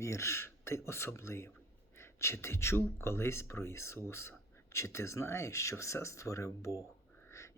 Вірш, ти особливий. Чи ти чув колись про Ісуса? Чи ти знаєш, що все створив Бог?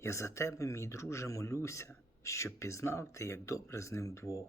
Я за тебе, мій друже, молюся, щоб пізнав ти, як добре з ним вдвох.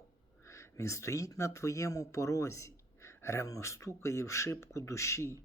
Він стоїть на твоєму порозі, ревно стукає в шибку душі,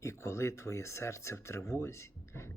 і коли твоє серце в тривозі,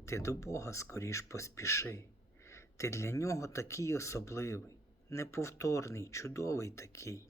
ти до Бога скоріш поспіши. Ти для нього такий особливий, неповторний, чудовий такий.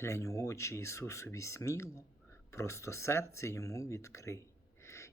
Глянь у очі Ісусові сміло, просто серце йому відкрий.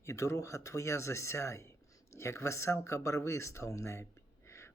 І дорога твоя засяє, як веселка барвиста у небі.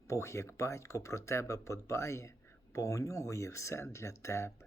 Бог, як батько, про тебе подбає, бо у нього є все для тебе.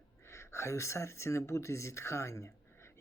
Хай у серці не буде зітхання,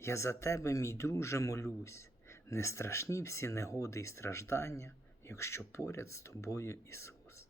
я за тебе, мій друже, молюсь. Не страшні всі негоди й страждання, якщо поряд з тобою Ісус.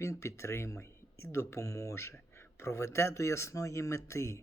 Він підтримає і допоможе, проведе до ясної мети.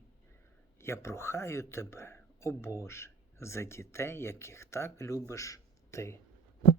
Я прохаю тебе, о Боже, за дітей, яких так любиш ти.